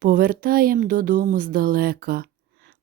Повертаєм додому здалека,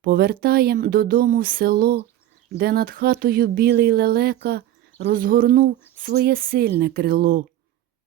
повертаєм додому в село, де над хатою білий лелека розгорнув своє сильне крило.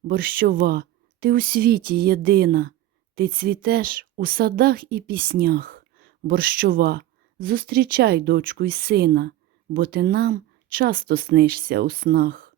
Борщова, ти у світі єдина, ти цвітеш у садах і піснях. Борщова, зустрічай дочку й сина, бо ти нам часто снишся у снах.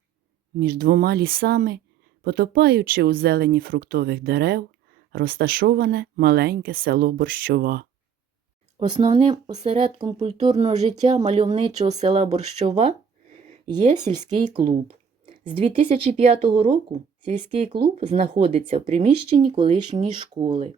Між двома лісами, потопаючи у зелені фруктових дерев, розташоване маленьке село Борщова. Основним осередком культурного життя мальовничого села Борщова є сільський клуб. З 2005 року сільський клуб знаходиться в приміщенні колишньої школи.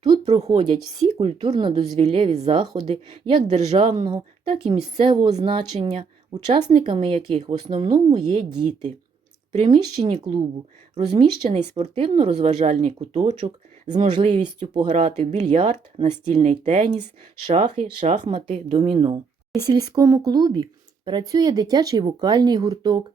Тут проходять всі культурно-дозвіллєві заходи як державного, так і місцевого значення, учасниками яких в основному є діти. В приміщенні клубу розміщений спортивно-розважальний куточок з можливістю пограти в більярд, настільний теніс, шахи, шахмати, доміно. У сільському клубі працює дитячий вокальний гурток,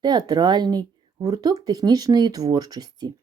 театральний, гурток технічної творчості.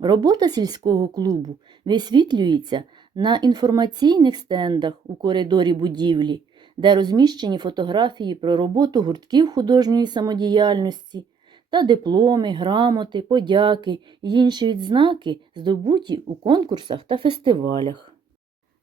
Робота сільського клубу висвітлюється на інформаційних стендах у коридорі будівлі, де розміщені фотографії про роботу гуртків художньої самодіяльності та дипломи, грамоти, подяки й інші відзнаки, здобуті у конкурсах та фестивалях.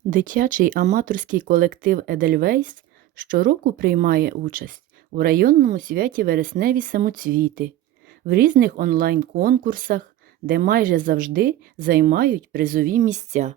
Дитячий аматорський колектив Едельвейс щороку приймає участь у районному святі Вересневі самоцвіти, в різних онлайн-конкурсах, де майже завжди займають призові місця.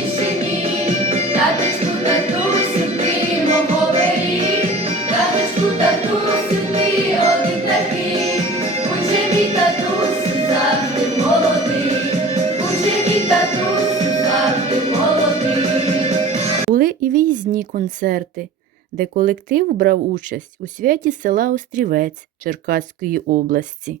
І виїзні концерти, де колектив брав участь у святі села Острівець Черкаської області.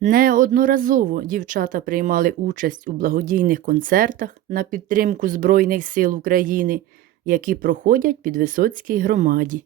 Неодноразово дівчата приймали участь у благодійних концертах на підтримку Збройних сил України, які проходять під Висоцькій громаді.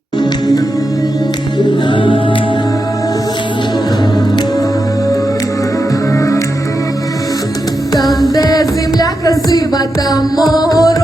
Там, де земля красива, там мого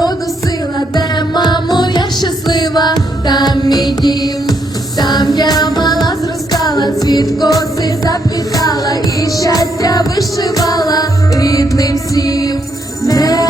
вишивала рідним всім. Незламна,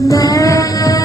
незламна,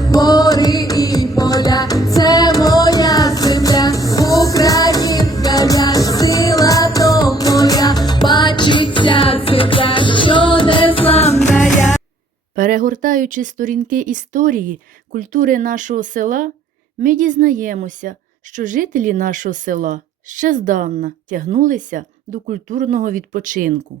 Перегортаючи сторінки історії культури нашого села, ми дізнаємося, що жителі нашого села ще здавна тягнулися до культурного відпочинку.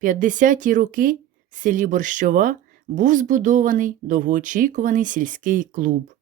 В 50-ті роки в селі Борщова був збудований довгоочікуваний сільський клуб.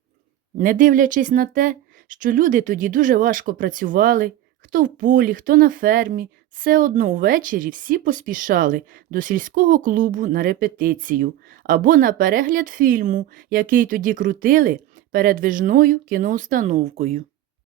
Не дивлячись на те, що люди тоді дуже важко працювали, хто в полі, хто на фермі, все одно ввечері всі поспішали до сільського клубу на репетицію або на перегляд фільму, який тоді крутили перед вижною кіноустановкою.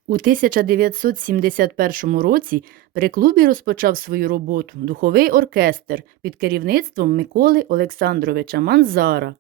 У 1971 році при клубі розпочав свою роботу духовий оркестр під керівництвом Миколи Олександровича Манзара.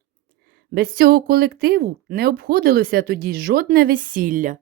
Без цього колективу не обходилося тоді жодне весілля.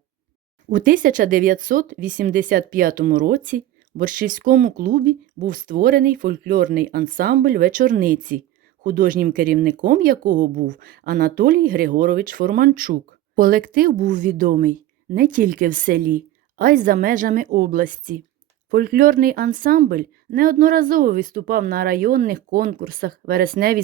У 1985 році в Борщівському клубі був створений фольклорний ансамбль вечорниці, художнім керівником якого був Анатолій Григорович Форманчук. Колектив був відомий не тільки в селі, а й за межами області. Фольклорний ансамбль неодноразово виступав на районних конкурсах, вересневі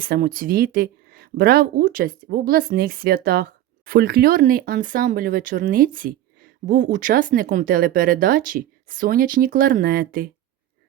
самоцвіти, брав участь в обласних святах. Фольклорний ансамбль вечорниці був учасником телепередачі Сонячні кларнети.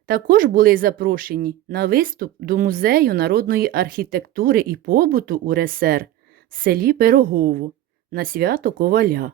Також були запрошені на виступ до Музею народної архітектури і побуту УРСР в селі Пирогово на свято Коваля.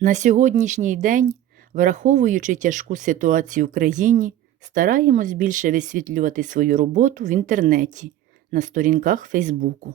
На сьогоднішній день, враховуючи тяжку ситуацію в країні, стараємось більше висвітлювати свою роботу в інтернеті на сторінках Фейсбуку.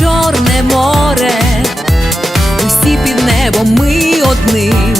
Чорне море, усі під небом ми одним.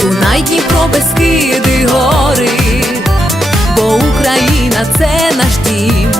Дунай, Дніпро, Бескиди, гори, бо Україна це наш дім.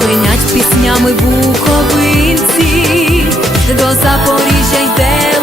звинять піснями буковинці, до Запоріжжя йде